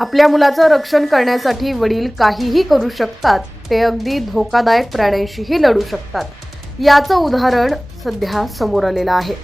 आपल्या मुलाचं रक्षण करण्यासाठी वडील काहीही करू शकतात ते अगदी धोकादायक प्राण्यांशीही लढू शकतात. याचं उदाहरण सध्या समोर आलेलं आहे.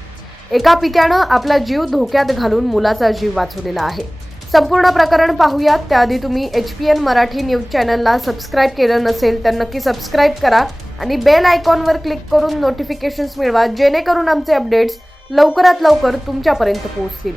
एका पित्यानं आपला जीव धोक्यात घालून मुलाचा जीव वाचवलेला आहे. संपूर्ण प्रकरण पाहूयात. त्याआधी तुम्ही H P N Marathi news चॅनलला सबस्क्राईब केलं नसेल तर नक्की सबस्क्राईब करा आणि बेल आयकॉनवर क्लिक करून नोटिफिकेशन्स मिळवा जेणेकरून आमचे अपडेट्स लवकरात लवकर तुमच्यापर्यंत पोहोचतील.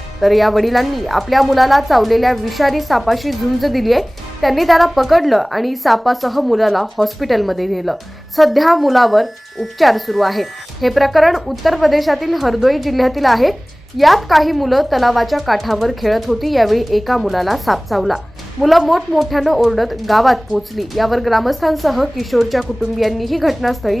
तर या वडिलांनी आपल्या मुलाला चावलेल्या विषारी सापाशी झुंज दिली आहे. त्यांनी त्याला पकडलं आणि सापासह मुलाला हॉस्पिटलमध्ये नेलं. सध्या मुलावर उपचार सुरू आहेत. हे प्रकरण उत्तर प्रदेशातील हरदोई जिल्ह्यातील आहे. यात काही मुलं तलावाच्या काठावर खेळत होती. यावेळी एका मुलाला साप चावला. मुलं मोठमोठ्यानं ओरडत गावात पोचली यावर ग्रामस्थांसह किशोरच्या कुटुंबियांनीही घटनास्थळी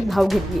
धाव घेतली.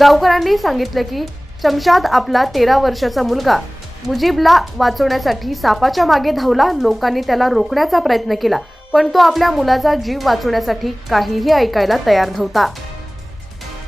गावकऱ्यांनी सांगितलं की शमशाद आपला तेरा वर्षाचा मुलगा. मुजीबला वाचवण्यासाठी सापाच्या मागे धावला लोकांनी त्याला रोखण्याचा प्रयत्न केला पण तो आपल्या मुलाचा जीव वाचवण्यासाठी काहीही ऐकायला तयार नव्हता.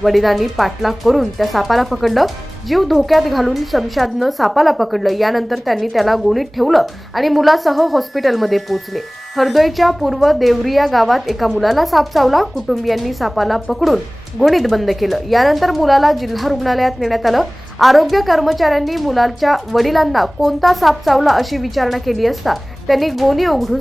वडिलांनी पाठलाग करून त्या सापाला पकडलं जीव धोक्यात घालून शमशादनं सापाला पकडलं यानंतर त्यांनी त्याला गोणीत ठेवलं आणि मुलासह हॉस्पिटलमध्ये पोहोचले. हरदोईच्या पूर्व देवरिया गावात एका मुलाला साप चावला कुटुंबियांनी सापाला पकडून गोणीत बंद केलं. यानंतर मुलाला जिल्हा रुग्णालयात नेण्यात आलं आरोग्य कर्मचाऱ्यांनी मुलाच्या वडिलांना कोणता साप चावला अशी विचारणा केली असता त्यांनी गोणी उघडून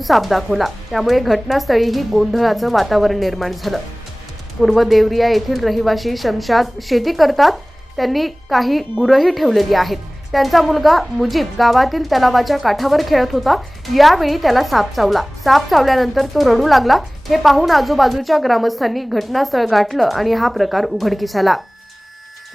साप दाखवला. त्यामुळे घटनास्थळीही गोंधळाचं वातावरण निर्माण झालं. पूर्व देवरिया येथील रहिवासी शमशाद शेती करतात. त्यांनी काही गुरंही ठेवलेली आहेत. त्यांचा मुलगा मुजीब गावातील तलावाच्या काठावर खेळत होता. यावेळी त्याला साप चावला. साप चावल्यानंतर तो रडू लागला. हे पाहून आजूबाजूच्या ग्रामस्थांनी घटनास्थळ गाठलं आणि हा प्रकार उघडकीस आला.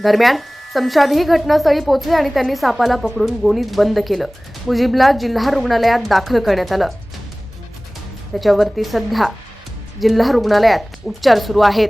दरम्यान समशादही घटनास्थळी पोहोचले आणि त्यांनी सापाला पकडून गोणीत बंद केलं. मुजीबला जिल्हा रुग्णालयात दाखल करण्यात आलं. त्याच्यावरती सध्या जिल्हा रुग्णालयात उपचार सुरू आहेत.